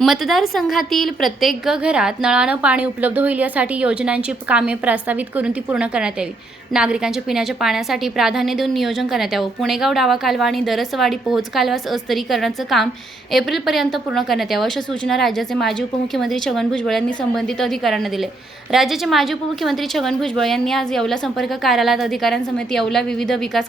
मतदारसंघातील प्रत्येक घरात नळानं पाणी उपलब्ध होईल यासाठी योजनांची कामे प्रस्तावित करून ती पूर्ण करण्यात यावी. नागरिकांच्या पिण्याच्या पाण्यासाठी प्राधान्य देऊन नियोजन करण्यात यावं. पुणेगाव डावा कालवा आणि दरसवाडी पोहोच कालवास अस्तरीकरणाचं काम एप्रिलपर्यंत पूर्ण करण्यात यावं अशा सूचना राज्याचे माजी उपमुख्यमंत्री छगन भुजबळ यांनी संबंधित अधिकाऱ्यांना दिले राज्याचे माजी उपमुख्यमंत्री छगन भुजबळ यांनी आज येवला संपर्क कार्यालयात अधिकाऱ्यांसमेत येवला विविध विकास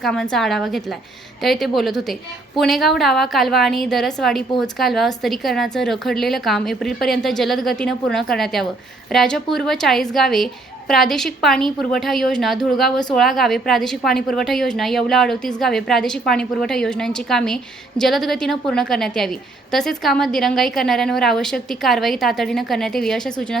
कामांचा आढावा घेतला त्यावेळी ते बोलत होते. पुणेगाव डावा कालवा आणि दरसवाडी पोहोच कालवा अस्तरीकरणाचं रखडलेलं काम एप्रिलपर्यंत जलद गतीनं पूर्ण करण्यात यावं. राजापूर व चाळीस गावे प्रादेशिक पाणी पुरवठा योजना धुळगाव व सोळा गावे प्रादेशिक पाणी पुरवठा योजना येवला अडोतीस गावे प्रादेशिक पाणी पुरवठा योजनांची कामे जलद गतीनं पूर्ण करण्यात यावी. तसेच कामात दिरंगाई करणाऱ्यांवर आवश्यक ती कारवाई तातडीनं करण्यात यावी अशा सूचना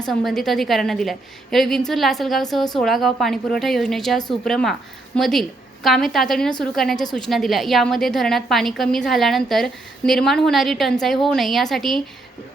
संबंधित अधिकाऱ्यांना दिल्या यावेळी विंचूर लासलगावसह सोळा गाव पाणी पुरवठा योजनेच्या सुप्रमा मधील कामे तातडीनं सुरू करण्याच्या सूचना दिल्या. यामध्ये धरणात पाणी कमी झाल्यानंतर निर्माण होणारी टंचाई होऊ नये. यासाठी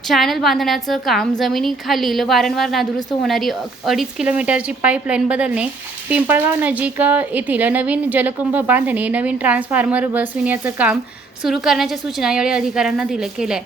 चॅनल बांधण्याचं काम जमिनीखालील वारंवार नादुरुस्त होणारी अडीच किलोमीटरची पाईपलाईन बदलणे पिंपळगाव नजीक येथील नवीन जलकुंभ बांधणे नवीन ट्रान्सफॉर्मर बसविण्याचं काम सुरू करण्याच्या सूचना यावेळी अधिकाऱ्यांना दिल्या केल्या.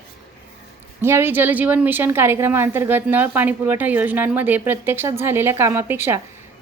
यावेळी जलजीवन मिशन कार्यक्रमाअंतर्गत नळ पाणी पुरवठा योजनांमध्ये प्रत्यक्षात झालेल्या कामापेक्षा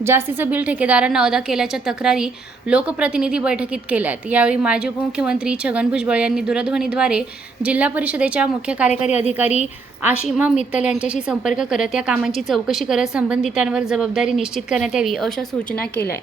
जास्तीचं बिल ठेकेदारांना अदा केल्याच्या तक्रारी लोकप्रतिनिधी बैठकीत केल्यात. यावेळी माजी उपमुख्यमंत्री छगन भुजबळ यांनी दूरध्वनीद्वारे जिल्हा परिषदेच्या मुख्य कार्यकारी अधिकारी आशिमा मित्तल यांच्याशी संपर्क करत या कामांची चौकशी करत संबंधितांवर जबाबदारी निश्चित करण्यात यावी अशा सूचना केल्या